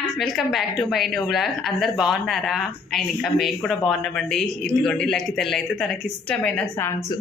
Everyone welcome back to my new blog అందరు బాగున్నారా? ఆయన ఇంకా మేము కూడా బాగున్నామండి. ఇదిగోండి లక్కి తెల్ల అయితే తనకి ఇష్టమైన songs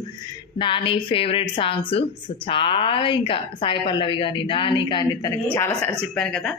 Nani favourite songs so చాలా ఇంకా సాయి పల్లవి కానీ నాని కానీ తనకి చాలాసార్లు చెప్పాను కదా.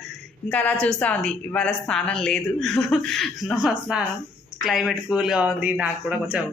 ఇంకా అలా చూస్తూ ఉంది. ఇవాళ స్నానం లేదు. నో స్నానం క్లైమేట్ కూల్గా ఉంది నాకు కూడా కొంచెం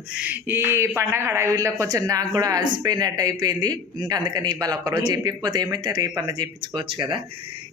ఈ పండగ హడావిడిలో కొంచెం నాకు కూడా అలసిపోయినట్టు అయిపోయింది. ఇంకా అందుకని ఇవాళ ఒకరోజు చెప్పకపోతే ఏమైతే రేపన్నా చేయించుకోవచ్చు కదా.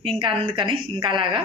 ఇంకా అందుకని ఇంకా అలాగా.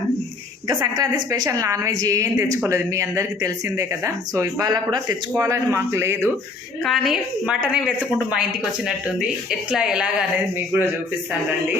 ఇంకా సంక్రాంతి స్పెషల్ నాన్ వెజ్ ఏం తెచ్చుకోలేదు మీ అందరికీ తెలిసిందే కదా. సో ఇవాళ కూడా తెచ్చుకోవాలని మాకు లేదు. కానీ మటనే వెతుకుంటూ మా ఇంటికి వచ్చినట్టుంది. ఎట్లా ఎలాగా అనేది మీకు కూడా చూపిస్తాను రండి.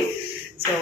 సో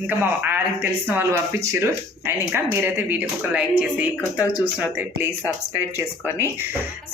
ఇంకా మా ఆరికి తెలిసిన వాళ్ళు పంపించారు అండ్ ఇంకా మీరైతే వీడియోకి ఒక లైక్ చేసి కొత్తగా చూసినైతే ప్లీజ్ సబ్స్క్రైబ్ చేసుకొని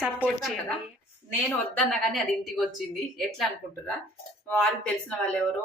సపోర్ట్ చేయాలి నేను వద్దన్నా కానీ అది ఇంటికి వచ్చింది. ఎట్లా అనుకుంటురా మా వారికి తెలిసిన వాళ్ళు ఎవరో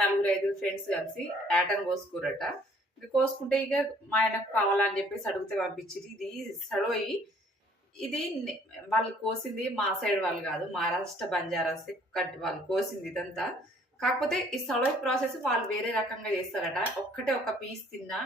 నలుగురు ఐదు ఫ్రెండ్స్ కలిసి యాటన్ కోసుకురట ఇది కోసుకుంటే ఇక మా ఆయనకు కావాలని చెప్పేసి అడిగితే పంపించింది ఇది సడోయి ఇది వాళ్ళు కోసింది మా సైడ్ వాళ్ళు కాదు మహారాష్ట్ర బంజారాస్ కట్టి వాళ్ళు కోసింది ఇదంతా. కాకపోతే ఈ సడోయి ప్రాసెస్ వాళ్ళు వేరే రకంగా చేస్తారట. ఒక్కటే ఒక పీస్ తిన్నా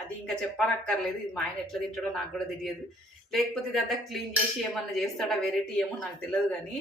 అది ఇంకా చెప్పనక్కర్లేదు ఇది మా ఆయన ఎట్లా తింటాడో నాకు కూడా తెలియదు. లేకపోతే ఇదంతా క్లీన్ చేసి ఏమన్నా చేస్తాడా వెరైటీ ఏమో నాకు తెలియదు కానీ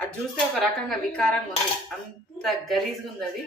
అది చూస్తే ఒక రకంగా వికారంగా ఉంది. అంత గలీజ్గా ఉంది అది.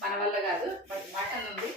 మన వల్ల కాదు బట్ మటన్ ఉంది.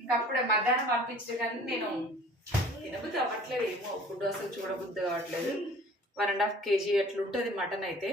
ఇంకా అప్పుడే మధ్యాహ్నం పంపించే కానీ నేను తినబుద్ధి అవ్వట్లేదు ఏమో ఫుడ్ అసలు చూడబుద్ధి కావట్లేదు. వన్ అండ్ హాఫ్ కేజీ అట్లుంటుంది మటన్ అయితే.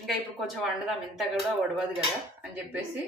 ఇంకా ఇప్పుడు కొంచెం వండుదాం ఇంత కూడా వడవదు కదా అని చెప్పేసి.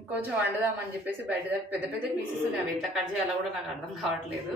ఇంకొంచెం వండుదాం అని చెప్పేసి బయట పెద్ద పెద్ద పీసెస్ ఉన్నాయి. అవి ఎట్లా కట్ చేయాలో కూడా నాకు అర్థం కావట్లేదు.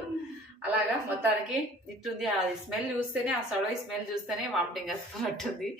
అలాగా మొత్తానికి ఇట్టుంది అది స్మెల్ చూస్తేనే ఆ సడవ స్మెల్ చూస్తేనే వామిటింగ్ వస్తున్నట్టుంది.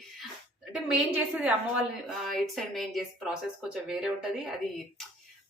అంటే మెయిన్ చేసేది అమ్మ వాళ్ళు ఇట్ సైడ్ మెయిన్ చేసే ప్రాసెస్ కొంచెం వేరే ఉంటుంది. అది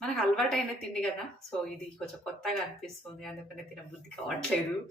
మనకు అలవాటైన తిండి కదా. సో ఇది కొంచెం కొత్తగా అనిపిస్తుంది. అందుకనే తిన బుద్ధి కావట్లేదు.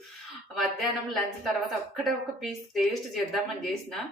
మధ్యాహ్నం లంచ్ తర్వాత ఒక్కటే ఒక పీస్ టేస్ట్ చేద్దామని చేసిన.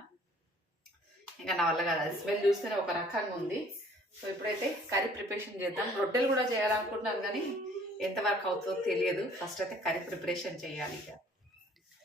ఇంకా నా వల్ల కాదు. అది స్మెల్ చూస్తేనే ఒక రకంగా ఉంది. సో ఇప్పుడైతే కర్రీ ప్రిపరేషన్ చేద్దాం. రొట్టెలు కూడా చేయాలనుకుంటున్నాను కానీ ఎంతవరకు అవుతుందో తెలియదు. ఫస్ట్ అయితే కర్రీ ప్రిపరేషన్ చేయాలి ఇక.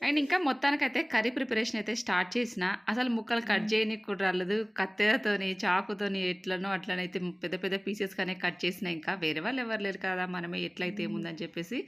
అండ్ ఇంకా మొత్తానికైతే కర్రీ ప్రిపరేషన్ అయితే స్టార్ట్ చేసిన అసలు ముక్కలు కట్ చేయనీకి కూడా రాలేదు. కత్తెరతోని చాకుతోని ఎట్లనో అట్లనైతే పెద్ద పెద్ద పీసెస్ కానీ కట్ చేసిన ఇంకా వేరే వాళ్ళు ఎవరు లేరు కదా మనమే ఎట్లయితే ఏముందని చెప్పేసి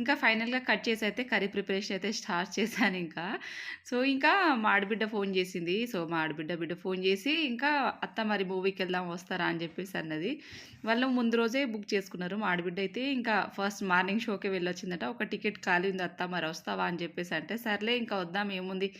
ఇంకా ఫైనల్గా కట్ చేసి అయితే కర్రీ ప్రిపరేషన్ అయితే స్టార్ట్ చేశాను ఇంకా. సో ఇంకా మా ఆడబిడ్డ ఫోన్ చేసింది. సో మా ఆడబిడ్డ బిడ్డ ఫోన్ చేసి ఇంకా అత్త మరి మూవీకి వెళ్దాం వస్తారా అని చెప్పేసి అన్నది. వాళ్ళు ముందు రోజే బుక్ చేసుకున్నారు. మా ఆడబిడ్డ అయితే ఇంకా ఫస్ట్ మార్నింగ్ షోకి వెళ్ళొచ్చిందట. ఒక టికెట్ ఖాళీ ఉంది అత్త మరి వస్తావా అని చెప్పేసి అంటే సర్లే ఇంకా వద్దాం ఏముంది.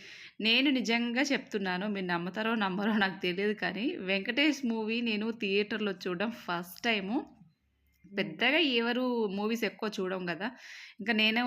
నేను నిజంగా చెప్తున్నాను మీరు నమ్ముతారో నమ్మరో నాకు తెలియదు కానీ వెంకటేష్ మూవీ నేను థియేటర్లో చూడడం ఫస్ట్ టైము. పెద్దగా ఎవరు మూవీస్ ఎక్కువ చూడం కదా! ఇంకా నేను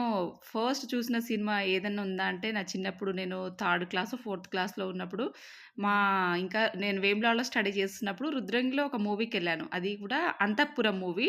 ఫస్ట్ చూసిన సినిమా ఏదైనా ఉందా అంటే నా చిన్నప్పుడు నేను థర్డ్ క్లాస్ ఫోర్త్ క్లాస్లో ఉన్నప్పుడు మా ఇంకా నేను వేములాలో స్టడీ చేస్తున్నప్పుడు రుద్రంగిలో ఒక మూవీకి వెళ్ళాను. అది కూడా అంతఃపురం మూవీ.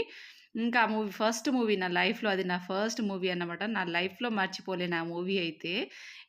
ఇంకా ఆ మూవీ ఫస్ట్ మూవీ నా లైఫ్లో అది నా ఫస్ట్ మూవీ అన్నమాట. నా లైఫ్లో మర్చిపోలేను ఆ మూవీ అయితే.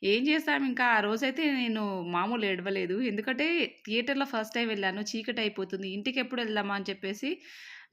ఏం చేస్తాం ఇంకా ఆ రోజైతే నేను మామూలు ఏడవలేదు. ఎందుకంటే థియేటర్లో ఫస్ట్ టైం వెళ్ళాను చీకటి అయిపోతుంది. ఇంటికి ఎప్పుడు వెళ్దామా అని చెప్పేసి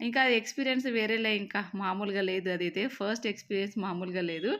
ఇంకా అది ఎక్స్పీరియన్స్ వేరేలే ఇంకా మామూలుగా లేదు అదైతే. ఫస్ట్ ఎక్స్పీరియన్స్ మామూలుగా లేదు.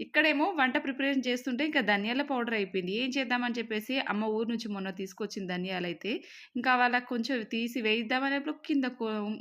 ఇక్కడేమో వంట ప్రిపరేషన్ చేస్తుంటే ఇంకా ధనియాల పౌడర్ అయిపోయింది. ఏం చేద్దామని చెప్పేసి అమ్మ ఊరు నుంచి మొన్న తీసుకొచ్చిన ధనియాలు అయితే ఇంకా వాళ్ళకి కొంచెం తీసి వేయిద్దామనేప్పుడు కింద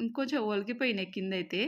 ఇంకొంచెం ఒలిగిపోయినాయి కింద అయితే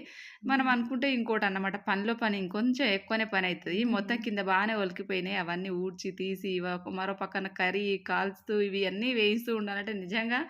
మనం అనుకుంటే ఇంకోటి అన్నమాట. పనిలో పని ఇంకొంచెం ఎక్కువనే పని అవుతుంది మొత్తం కింద బాగానే ఒలికిపోయినాయి అవన్నీ ఊడ్చి తీసి ఇవ- మరో పక్కన కర్రీ కాల్స్తూ ఇవి అన్నీ వేయిస్తూ ఉండాలంటే నిజంగా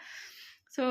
సో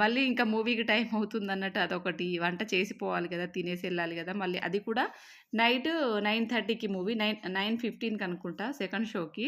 మళ్ళీ ఇంకా మూవీకి టైం అవుతుంది అన్నట్టు అదొకటి. వంట చేసిపోవాలి కదా తినేసి వెళ్ళాలి కదా మళ్ళీ అది కూడా నైట్ నైన్ థర్టీకి మూవీ నైన్ నైన్ ఫిఫ్టీన్కి అనుకుంటా సెకండ్ షోకి.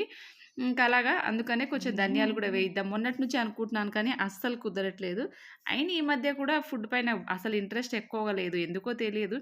ఇంకా అలాగా అందుకనే కొంచెం ధనియాలు కూడా వేయిద్దాం. మొన్నటి నుంచి అనుకుంటున్నాను కానీ అస్సలు కుదరట్లేదు. అయినా ఈ మధ్య కూడా ఫుడ్ పైన అసలు ఇంట్రెస్ట్ ఎక్కువగా లేదు. ఎందుకో తెలియదు.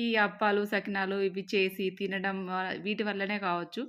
ఈ అప్పాలు సకినాలు ఇవి చేసి తినడం వీటి వల్లనే కావచ్చు.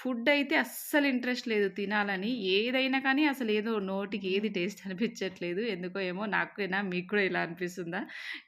ఫుడ్ అయితే అస్సలు ఇంట్రెస్ట్ లేదు తినాలని. ఏదైనా కానీ అసలు ఏదో నోటికి ఏది టేస్ట్ అనిపించట్లేదు. ఎందుకో ఏమో నాకైనా మీకు కూడా ఇలా అనిపిస్తుందా?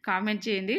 కామెంట్ చేయండి.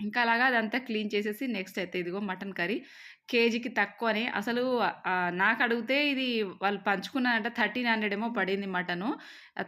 ఇంకా అలాగా అదంతా క్లీన్ చేసేసి నెక్స్ట్ అయితే ఇదిగో మటన్ కర్రీ. కేజీకి తక్కువనే. అసలు ఆ, నాకు అడిగితే ఇది వాళ్ళు పంచుకున్నారంట థర్టీన్ హండ్రెడ్ ఏమో పడింది మటను.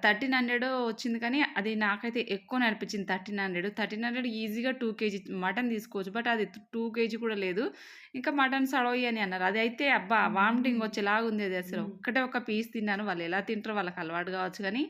థర్టీన్ హండ్రెడ్ వచ్చింది కానీ అది నాకైతే ఎక్కువనే అనిపించింది థర్టీన్ హండ్రెడ్. థర్టీన్ హండ్రెడ్ ఈజీగా టూ కేజీ మటన్ తీసుకోవచ్చు. బట్ అది టూ కేజీ కూడా లేదు. ఇంకా మటన్ సడోయి అని అన్నారు. అది అయితే అబ్బా వామిటింగ్ వచ్చేలాగా ఉంది అది అసలు. ఒక్కటే ఒక పీస్ తిన్నాను. వాళ్ళు ఎలా తింటారో వాళ్ళకి అలవాటు కావచ్చు కానీ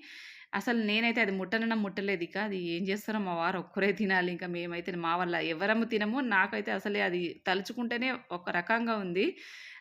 అసలు నేనైతే అది ముట్టనన్నా ముట్టలేదు. ఇక అది ఏం చేస్తారో మా వారు ఒక్కరే తినాలి. ఇంకా మేమైతే మా వల్ల ఎవరము తినము. నాకైతే అసలే అది తలుచుకుంటేనే ఒక రకంగా ఉంది.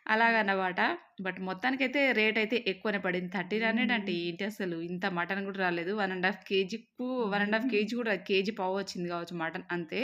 అలాగన్నమాట. బట్ మొత్తానికైతే రేట్ అయితే ఎక్కువనే పడింది. థర్టీన్ హండ్రెడ్ అంటే ఏంటి అసలు? ఇంత మటన్ కూడా రాలేదు. వన్ అండ్ హాఫ్ కేజీకు వన్ అండ్ హాఫ్ కేజీ కూడా కేజీ పావు వచ్చింది కావచ్చు మటన్ అంతే.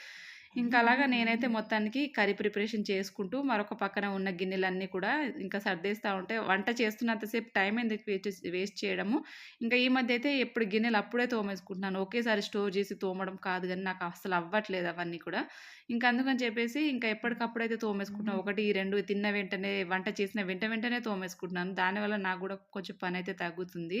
ఇంకా అలాగా నేనైతే మొత్తానికి కర్రీ ప్రిపరేషన్ చేసుకుంటూ మరొక పక్కన ఉన్న గిన్నెలన్నీ కూడా ఇంకా సర్దేస్తూ ఉంటే వంట చేస్తున్నంతసేపు టైం ఎందుకు వేస్ట్ వేస్ట్ చేయడము. ఇంకా ఈ మధ్య అయితే ఎప్పుడు గిన్నెలు అప్పుడే తోమేసుకుంటున్నాను. ఒకేసారి స్టోర్ చేసి తోమడం కాదు కానీ నాకు అసలు అవ్వట్లేదు అవన్నీ కూడా. ఇంకా అందుకని చెప్పేసి ఇంకా ఎప్పటికప్పుడైతే తోమేసుకుంటున్నాను ఒకటి ఈ రెండు తిన్న వెంటనే వంట చేసిన వెంట వెంటనే తోమేసుకుంటున్నాను. దానివల్ల నాకు కూడా కొంచెం పని అయితే తగ్గుతుంది.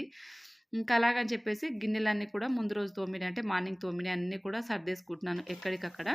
ఇంకా అలాగని చెప్పేసి గిన్నెలన్నీ కూడా ముందు రోజు తోమిని అంటే మార్నింగ్ తోమిని అన్నీ కూడా సర్దేసుకుంటున్నాను ఎక్కడికక్కడ.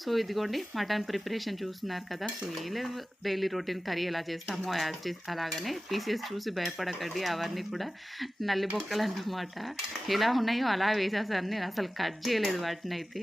సో ఇదిగోండి మటన్ ప్రిపరేషన్ చూస్తున్నారు కదా సో ఏం లేదు డైలీ రొటీన్ కర్రీ ఎలా చేస్తామో యాజ్ చేసి అలాగనే పీసెస్ చూసి భయపడకండి అవన్నీ కూడా నల్లి బొక్కలు అన్నమాట ఎలా ఉన్నాయో అలా వేసేసాను నేను అసలు కట్ చేయలేదు వాటిని అయితే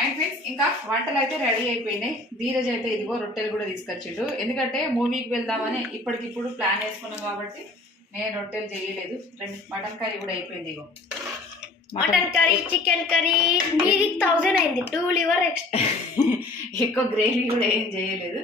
అండ్ ఫ్రెండ్స్ ఇంకా వంటలు అయితే రెడీ అయిపోయినాయి. ధీరజ్ అయితే ఇదిగో రొట్టెలు కూడా తీసుకొచ్చిండు. ఎందుకంటే మూవీకి వెళ్దామని ఇప్పటికిప్పుడు ప్లాన్ వేసుకున్నాం కాబట్టి నేను రొట్టెలు చేయలేదు. రెండు మటన్ కర్రీ కూడా అయిపోయింది ఇగో. మటన్ కర్రీ చికెన్ కర్రీ మీది థౌజండ్ అయింది. Two liver extra. ఎక్కువ గ్రేవీ కూడా ఏం చేయలేదు.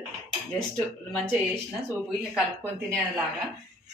జస్ట్ మంచిగా చేసిన సూపు ఇక కలుపుకొని తినేలాగా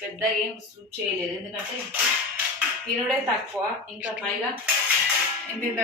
పెద్దగా ఏం సూప్ చేయలేదు. ఎందుకంటే తినుడే తక్కువ. ఇంకా పైగా ఎందుకు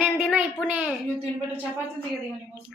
నేను తిన్నా ఇప్పుడే చపాతీ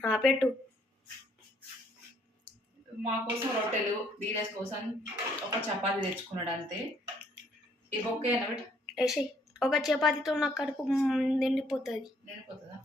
కదా పెట్టు. మా కోసం రొట్టెలు ధీరజ్ కోసం ఒక చపాతీ తెచ్చుకున్నాడు అంతే. ఈ బొక్క బిడ్డ వేసి ఒక చపాతీతో నా కడుపు నిండిపోతుంది. నిండిపోతుందా?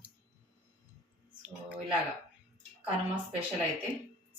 సో ఇలాగా కనుమ స్పెషల్ అయితే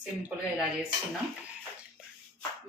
సింపుల్గా ఇలా చేసుకున్నాం.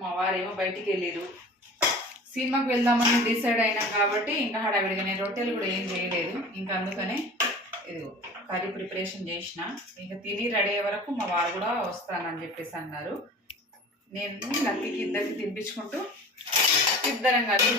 మా వారేమో బయటికి వెళ్ళిరు సినిమాకి వెళ్దామని డిసైడ్ అయినాం కాబట్టి ఇంకా హడావిడిగా నేను రొట్టెలు కూడా ఏం చేయలేదు. ఇంకా అందుకనే ఇది కర్రీ ప్రిపరేషన్ చేసిన. ఇంకా తిని రెడీ అయ్యే వరకు మా వారు కూడా వస్తానని చెప్పేసి అన్నారు. నేను లక్కీకి ఇద్దరికి తినిపించుకుంటూ ఇద్దరం కలిసి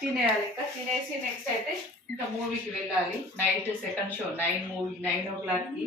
తినేయాలి. ఇంకా తినేసి నెక్స్ట్ అయితే ఇంకా మూవీకి వెళ్ళాలి. Night second show nine movie nine ఓ క్లాక్కి.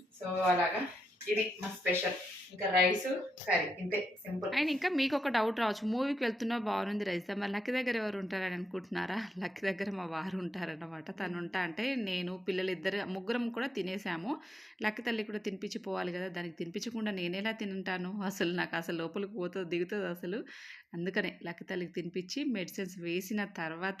సో అలాగా. ఇది మా స్పెషల్. ఇంకా రైస్ కర్రీ. ఇంతే సింపుల్. అండ్ ఇంకా మీకు ఒక డౌట్ రావచ్చు. మూవీకి వెళ్తున్నా బాగుంది రైస్. మరి లక్కీ దగ్గర ఎవరు ఉంటారని అనుకుంటున్నారా? లక్కీ దగ్గర మా వారు ఉంటారన్నమాట. తను ఉంటా అంటే నేను పిల్లలు ఇద్దరు ముగ్గురం కూడా తినేసాము. లక్కీ తల్లి కూడా తినిపించి పోవాలి కదా. దానికి తినిపించకుండా నేనేలా తింటాను అసలు నాకు అసలు లోపలికి పోతుంది దిగుతుంది అసలు. అందుకనే లక్కీ తల్లికి తినిపించి మెడిసిన్స్ వేసిన తర్వాత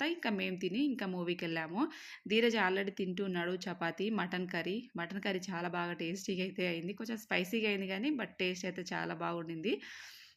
ఇంకా మేము తిని ఇంకా మూవీకి వెళ్ళాము ధీరజ్ ఆల్రెడీ తింటున్నాడు chapati mutton curry. Mutton curry చాలా బాగా టేస్టీగా అయితే అయింది. కొంచెం స్పైసీగా అయింది కానీ బట్ టేస్ట్ అయితే చాలా బాగుండింది.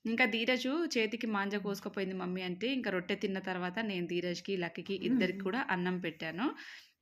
ఇంకా ధీరజు చేతికి మాంజ కోసుకుపోయింది మమ్మీ అంటే ఇంకా రొట్టె తిన్న తర్వాత నేను ధీరజ్కి లక్కీకి ఇద్దరికి కూడా అన్నం పెట్టాను.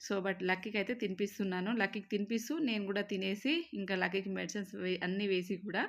సో బట్ లక్కీకి అయితే తినిపిస్తున్నాను. లక్కీకి తినిపిస్తూ నేను కూడా తినేసి ఇంకా లక్కీకి మెడిసిన్స్ అన్నీ వేసి కూడా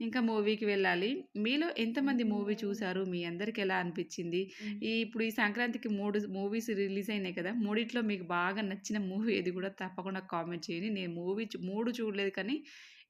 ఇంకా మూవీకి వెళ్ళాలి. మీలో ఎంతమంది మూవీ చూసారు? మీ అందరికి ఎలా అనిపించింది? ఈ ఇప్పుడు ఈ సంక్రాంతికి మూడు మూవీస్ రిలీజ్ అయినాయి కదా! మూడిట్లో మీకు బాగా నచ్చిన మూవీ ఏది కూడా తప్పకుండా కామెంట్ చేయండి. నేను మూవీ మూడు చూడలేదు కానీ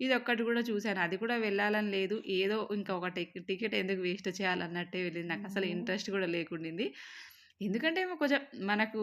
ఇది ఒక్కటి కూడా చూశాను. అది కూడా వెళ్ళాలని లేదు. ఏదో ఇంకా ఒక టికెట్ టికెట్ ఎందుకు వేస్ట్ చేయాలన్నట్టే వెళ్ళింది. నాకు అసలు ఇంట్రెస్ట్ కూడా లేకుండింది. ఎందుకంటే ఏమో కొంచెం మనకు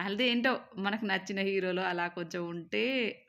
అదే ఏంటో మనకు నచ్చిన హీరోలు అలా కొంచెం ఉంటే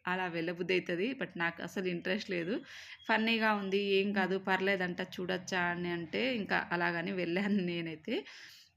అలా వెళ్ళబుద్ధి అవుతుంది బట్ నాకు అసలు ఇంట్రెస్ట్ లేదు. ఫన్నీగా ఉంది ఏం కాదు పర్లేదంట చూడొచ్చా అని అంటే ఇంకా అలాగని వెళ్ళాను నేనైతే.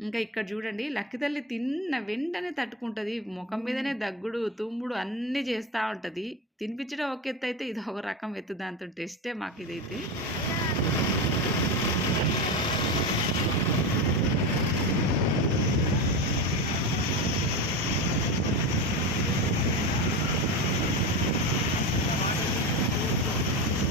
ఇంకా ఇక్కడ చూడండి లక్కి తల్లి తిన్న వెంటనే తట్టుకుంటుంది ముఖం మీదనే దగ్గుడు తుమ్ముడు అన్నీ చేస్తూ ఉంటుంది. తినిపించడం ఒక ఎత్తు అయితే ఇది ఒక రకం ఎత్తు దాంతో టెస్టే మాకు ఇదైతే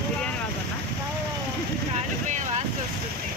బిర్యానీ వాసన కాలిపోయిన వాసన వస్తుంది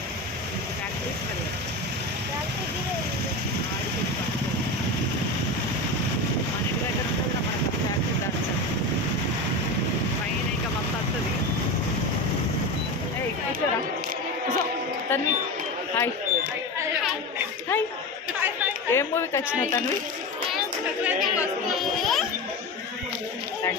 కనిపిస్తుంది మన ఇంటి దగ్గర ఉంటుంది మనకు ఫ్యాక్టరీ దాచు పైన ఇంకా మొత్తం వస్తుంది తన్వి హాయ్ హాయ్ ఏం మూవీకి వచ్చినావు తన్వి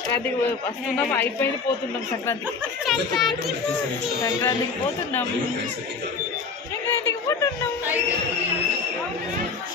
సంక్రాంతికి వస్తున్నాం అయిపోయింది పోతున్నాం సంక్రాంతికి. సంక్రాంతికి పోతున్నాం. సంక్రాంతికి పోతున్నాం.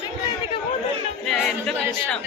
సంక్రాంతికి పోతున్నాం. ఎంత కష్టం.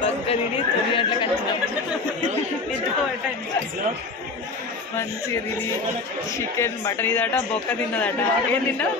బక్క తొలి తొమ్మిది గంటలకు వచ్చినాం ఎత్తుకోవటండి మంచిగా తిని చికెన్ మటన్ ఇదట బొక్క తిన్నదట. ఏం తిన్నావు?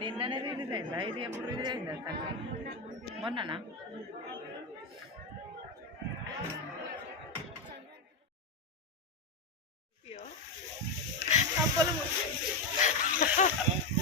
నిన్ననే రిలీజ్ అయిందా? ఇది ఎప్పుడు రిలీజ్ అయిందా తను మొన్ననా? అప్పలు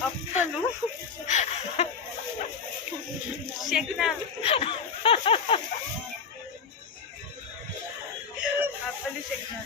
అప్పలు?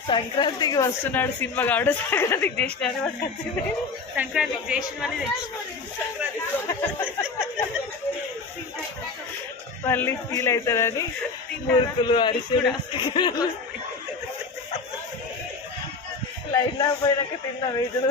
సంక్రాంతికి వస్తున్నాడు సినిమా కాబట్టి సంక్రాంతికి చేసినాను సంక్రాంతికి చేసిన మళ్ళీ మళ్ళీ ఫీల్ అవుతారని మురుకులు అరిసెలు లైన్లో పోయినాక తిన్నా వీధులు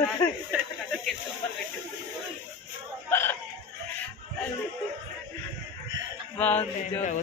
బాగుంది.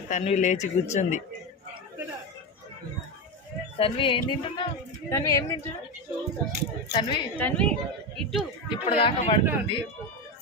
తన్వి లేచి కూర్చుంది. తన్వి ఏం తింటున్నావు తన్వి ఏం తింటున్నావు తన్వి తన్వి ఇటు. ఇప్పుడు దాకా పడుతుంది.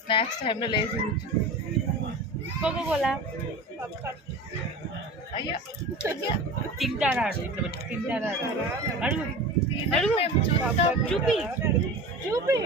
స్నాక్స్ టైంలో లేచి కూర్చుంది. కోకో కోలా అయ్యా. అయ్యా. తింటారాడు ఇట్లా తింటారాడు. అడుగు అడుగు. చూపి చూపి.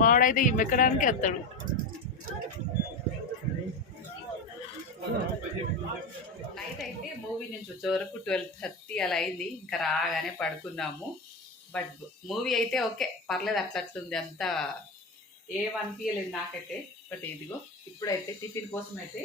మావాడైతే ఈ మెక్కడానికి వస్తాడు నైట్ అయితే మూవీ నుంచి వచ్చే వరకు ట్వెల్వ్ థర్టీ అలా అయింది. ఇంకా రాగానే పడుకున్నాము. బట్ మూవీ అయితే ఓకే పర్లేదు అట్లట్లుంది. అంతా ఏమనిపించలేదు నాకైతే. బట్ ఇదిగో ఇప్పుడైతే టిఫిన్ కోసం అయితే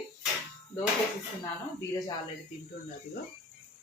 దోశ వేసిస్తున్నాను ధీరజ్ ఆల్రెడీ తింటుండే అదిగో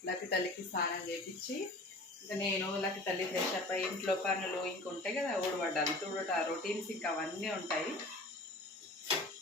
లక్కి తల్లికి స్నానం చేపించి ఇంకా నేను లక్కి తల్లి ఫ్రెష్ అప్ అయ్యి ఇంట్లో పనులు ఇంక ఉంటాయి కదా ఊడబడ్డాలి. తుడట రొటీన్స్ ఇంకా అవన్నీ ఉంటాయి.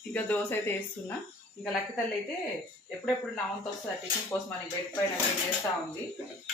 ఇంకా దోశ అయితే వేస్తున్నా. ఇంకా లక్కి తల్లి అయితే ఎప్పుడెప్పుడు నా వంతు వస్తుంది ఆ టిఫిన్ కోసం అని బెడ్ పైన చేస్తూ ఉంది.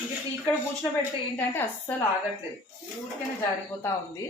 ఇంకా ఇక్కడ ఇక్కడ కూర్చుని ఏంటంటే అస్సలు ఆగట్లేదు. ఊరికనే జారిపోతూ ఉంది.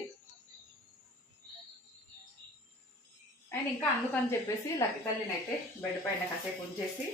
అండ్ ఇంకా అందుకని చెప్పేసి లక్కి తల్లిని అయితే బెడ్ పైన కాసేపు ఉంచేసి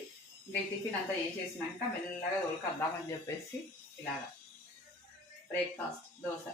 ఇంకా ఈ టిఫిన్ అంతా చేసేసినాక మెల్లగా తోలుకొద్దామని చెప్పేసి ఇలాగా. బ్రేక్ఫాస్ట్ దోశ.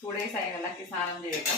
టూ డేస్ అయ్యే లక్కి స్నానం చేయక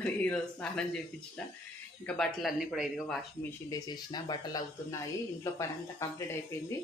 తీసుకొని ఈరోజు స్నానం చేయించిన ఇంకా బట్టలు అన్నీ కూడా ఇదిగో వాషింగ్ మిషన్ వేసేసిన. బట్టలు అవుతున్నాయి. ఇంట్లో పని అంతా కంప్లీట్ అయిపోయింది.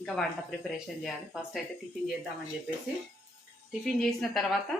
ఇంకా వంట ప్రిపరేషన్ చేయాలి. ఫస్ట్ అయితే టిఫిన్ చేద్దామని చెప్పేసి టిఫిన్ చేసిన తర్వాత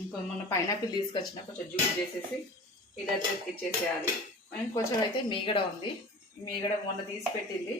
ఇంకో మొన్న పైనాపిల్ తీసుకొచ్చిన. కొంచెం జ్యూస్ చేసేసి పిల్లర్ ఇచ్చేసేయాలి. ఇంకొంచెం కొంచెం అయితే మీగడ ఉంది. మీగడ మొన్న తీసి పెట్టింది.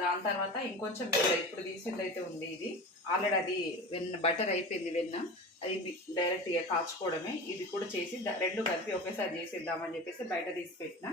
దాని తర్వాత ఇంకొంచెం మీగడ ఇప్పుడు తీసింది అయితే ఉంది ఇది. ఆల్రెడీ అది వెన్న బటర్ అయిపోయింది వెన్న అది డైరెక్ట్గా కాచుకోవడమే. ఇది కూడా చేసి రెండు కలిపి ఒకేసారి చేసేద్దామని చెప్పేసి బయట తీసిపెట్టిన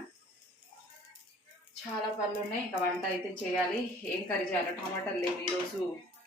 చాలా పనులు ఉన్నాయి. ఇంకా వంట అయితే చేయాలి. ఏం కర్రీ చేయాలి టమాటాలు లేవు. ఈరోజు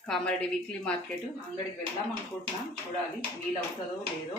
కామారెడ్డి వీక్లీ మార్కెట్. అంగడికి వెళ్దాం అనుకుంటున్నా. చూడాలి వీలు అవుతుందో లేదో.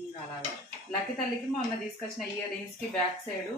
ఇంకా అలాగా. నక్కి తల్లికి మొన్న తీసుకొచ్చిన ఇయర్ రింగ్స్కి బ్యాక్ సైడు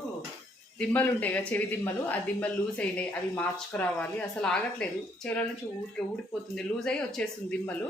దిమ్మలు ఉంటాయి కదా చెవి దిమ్మలు ఆ దిమ్మలు లూజ్ అయినాయి అవి మార్చుకురావాలి. అసలు ఆగట్లేదు. చెవిలో నుంచి ఊరికే ఊడిపోతుంది లూజ్ అయ్యి వచ్చేస్తుంది దిమ్మలు.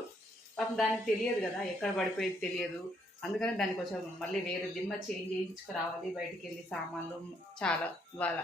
పాపం దానికి తెలియదు కదా ఎక్కడ పడిపోయేది తెలియదు. అందుకని దానికి కొంచెం మళ్ళీ వేరే దిమ్మ చేంజ్ చేయించుకురావాలి బయటికి వెళ్ళి సామాన్లు చాలా వాళ్ళ.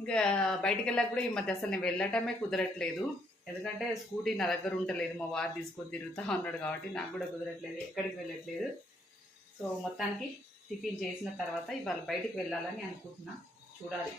ఇంకా బయటికి వెళ్ళాక కూడా ఈ మధ్య అసలు నేను వెళ్ళటమే కుదరట్లేదు. ఎందుకంటే స్కూటీ నా దగ్గర ఉండలేదు మా వారు తీసుకొని తిరుగుతూ ఉన్నాడు కాబట్టి నాకు కూడా కుదరట్లేదు ఎక్కడికి వెళ్ళట్లేదు. సో మొత్తానికి టిఫిన్ చేసిన తర్వాత ఇవాళ బయటికి వెళ్ళాలని అనుకుంటున్నాను చూడాలి.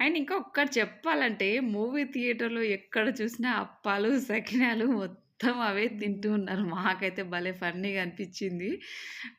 అండ్ ఇంకా ఒక్కటి చెప్పాలంటే మూవీ థియేటర్లో ఎక్కడ చూసినా అప్పాలు సకినాలు మొత్తం అవే తింటూ ఉన్నారు. మాకైతే భలే ఫన్నీగా అనిపించింది.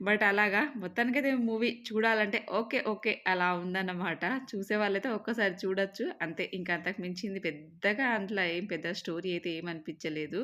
బట్ అలాగా మొత్తానికైతే మూవీ చూడాలంటే ఓకే ఓకే అలా ఉందన్నమాట. చూసే వాళ్ళైతే ఒక్కసారి చూడొచ్చు. అంతే ఇంకా అంతకు మించింది పెద్దగా అందులో ఏం పెద్ద స్టోరీ అయితే ఏమనిపించలేదు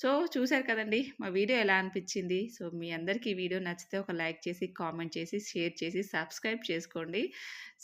సో చూశారు కదండి మా వీడియో ఎలా అనిపించింది? సో మీ అందరికీ వీడియో నచ్చితే ఒక లైక్ చేసి కామెంట్ చేసి షేర్ చేసి సబ్స్క్రైబ్ చేసుకోండి.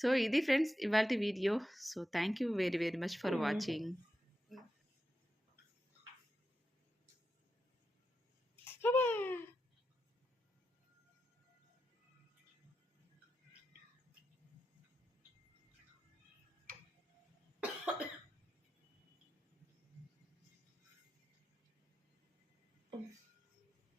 సో ఇది ఫ్రెండ్స్ ఇవాళ video. So thank you very very much for watching.